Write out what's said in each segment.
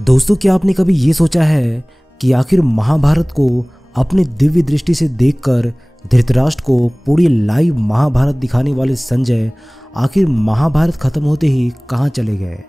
दोस्तों, क्या आपने कभी ये सोचा है कि आखिर महाभारत को अपने दिव्य दृष्टि से देखकर, धृतराष्ट्र को पूरी लाइव महाभारत दिखाने वाले संजय आखिर महाभारत खत्म होते ही कहाँ चले गए?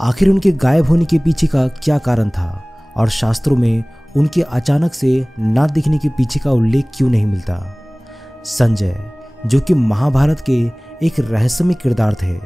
आखिर उनके गायब होने के पीछे का क्या कारण था? और शास्त्रों में उनके अचानक से ना दिखने के पीछे का उल्लेख क्यों नहीं मिलता? संजय, जो कि महाभारत के एक रहस्यमय किरदार थे,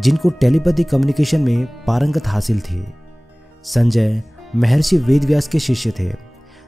जिनको टेलीपैथी कम्युनिकेशन में पारंगत हासिल थी संजय महर्षि वेदव्यास के शिष्य थे।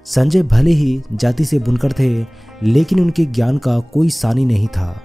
संजय भले ही जाति से बुनकर थे, लेकिन उनके ज्ञान का कोई सानी नहीं था।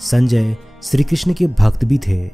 संजय श्री कृष्ण के भक्त भी थे।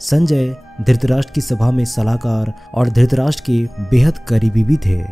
संजय धृतराष्ट्र की सभा में सलाहकार और धृतराष्ट्र के बेहद करीबी भी थे।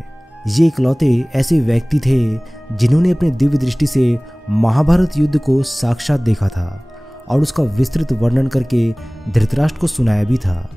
ये इकलौते ऐसे व्यक्ति थे, जिन्होंने अपनी दिव्य दृष्टि से महाभारत युद्ध को साक्षात देखा था और उसका विस्तृत वर्णन करके धृतराष्ट्र को सुनाया भी था।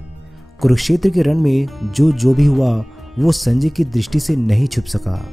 कुरुक्षेत्र के रण में जो जो भी हुआ, वो संजय की दृष्टि से नहीं छुप सका।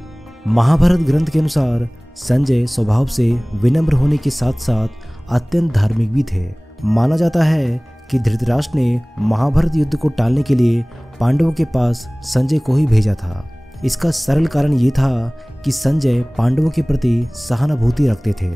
महाभारत ग्रंथ के अनुसार संजय स्वभाव से विनम्र होने के साथ साथ अत्यंत धार्मिक भी थे। माना जाता है कि धृतराष्ट्र ने महाभारत युद्ध को टालने के लिए पांडवों के पास संजय को ही भेजा था। इसका सरल कारण ये था कि संजय पांडवों के प्रति सहानुभूति रखते थे।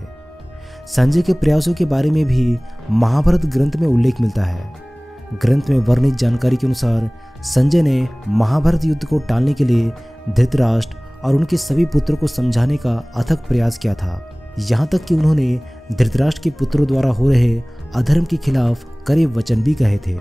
संजय के प्रयासों के बारे में भी महाभारत ग्रंथ में उल्लेख मिलता है। ग्रंथ में वर्णित जानकारी के अनुसार, संजय ने महाभारत युद्ध को टालने के लिए धृतराष्ट्र और उनके सभी पुत्रों को समझाने का अथक प्रयास किया था। यहाँ तक कि उन्होंने धृतराष्ट्र के पुत्रों द्वारा हो रहे अधर्म के खिलाफ करे वचन भी कहे थे।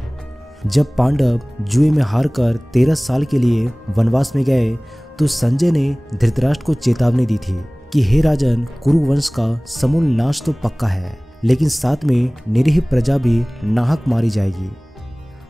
जब पांडव जुए में हार कर तेरह साल के लिए वनवास में गए तो संजय ने धृतराष्ट्र को चेतावनी दी थी कि हे राजन, कुरुवंश का समूल नाश तो पक्का है, लेकिन साथ में निरीह प्रजा भी नाहक मारी जाएगी।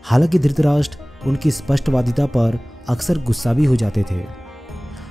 हालाँकि धृतराष्ट्र उनकी स्पष्टवादिता पर अक्सर गुस्सा भी हो जाते थे।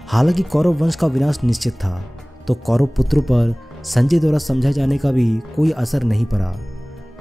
हालाँकि कौरव वंश का विनाश निश्चित था तो कौरव पुत्रों पर संजय द्वारा समझा जाने का भी कोई असर नहीं पड़ा।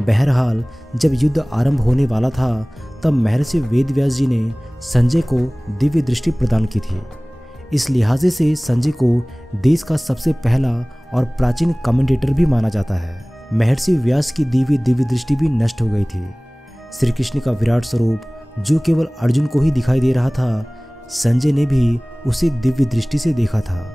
बहरहाल, जब युद्ध आरंभ होने वाला था, तब महर्षि वेदव्यास जी ने संजय को दिव्य दृष्टि प्रदान की थी। इस लिहाजे से संजय को देश का सबसे पहला और प्राचीन कमेंटेटर भी माना जाता है। महर्षि व्यास की दिव्य दिव्य दृष्टि भी नष्ट हो गई थी। श्री कृष्ण का विराट स्वरूप जो केवल अर्जुन को ही दिखाई दे रहा था, संजय ने भी उसे दिव्य दृष्टि से देखा था।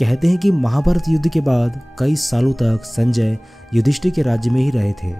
कहते हैं कि महाभारत युद्ध के बाद कई सालों तक संजय युधिष्ठिर के राज्य में ही रहे थे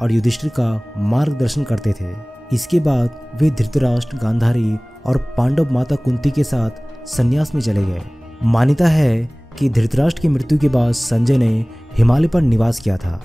और युधिष्ठिर का मार्गदर्शन करते थे। इसके बाद वे धृतराष्ट्र, गांधारी और पांडव माता कुंती के साथ संन्यास में चले गए। मान्यता है कि धृतराष्ट्र की मृत्यु के बाद संजय ने हिमालय पर निवास किया था।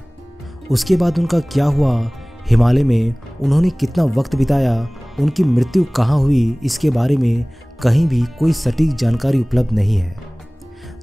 उसके बाद उनका क्या हुआ हिमालय में उन्होंने कितना वक्त बिताया, उनकी मृत्यु कहाँ हुई, इसके बारे में कहीं भी कोई सटीक जानकारी उपलब्ध नहीं है।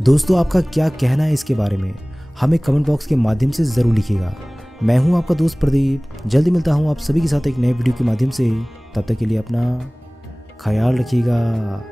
दोस्तों, आपका क्या कहना है इसके बारे में? हमें कमेंट बॉक्स के माध्यम से ज़रूर लिखिएगा। मैं हूँ आपका दोस्त प्रदीप। जल्दी मिलता हूँ आप सभी के साथ एक नए वीडियो के माध्यम से। तब तक के लिए अपना ख्याल रखिएगा।